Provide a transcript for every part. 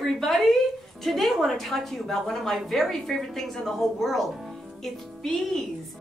everybody! Today I want to talk to you about one of my very favorite things in the whole world. It's bees.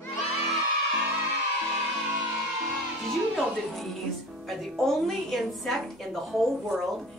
Did you know that bees are the only insect in the whole world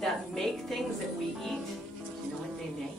that make things that we eat? You know what they make?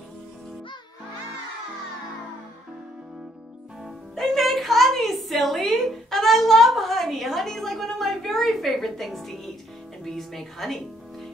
They make honey, silly! And I love honey. Honey is like one of my very favorite things to eat. And bees make honey.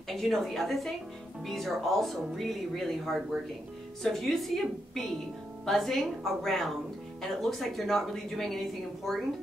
And you know the other thing? Bees are also really, really hardworking. So if you see a bee buzzing around and it looks like they're not really doing anything important,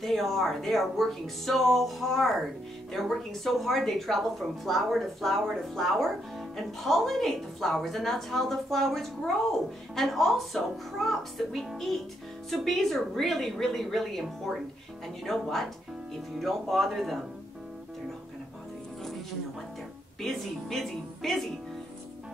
they are. They are working so hard. They're working so hard they travel from flower to flower to flower and pollinate the flowers and that's how the flowers grow and also crops that we eat. So bees are really, really, really important. And you know what? If you don't bother them, they're not going to bother you because you know what? They're busy, busy, busy,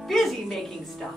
busy making stuff.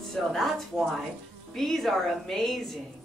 So that's why bees are amazing.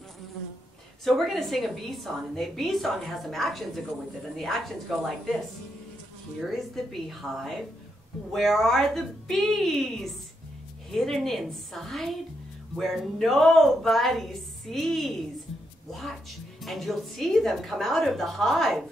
So we're going to sing a bee song, and the bee song has some actions that go with it, and the actions go like this. Here is the beehive. Where are the bees? Hidden inside where nobody sees. Watch, and you'll see them come out of the hive.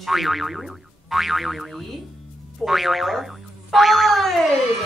One, two, three, four, five.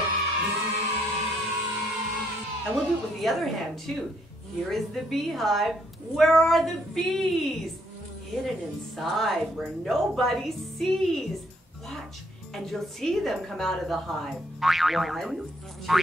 And we'll do it with the other hand too. Here is the beehive. Where are the bees? Hidden inside where nobody sees. Watch, and you'll see them come out of the hive. One, two,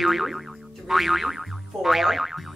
three, four,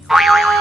five.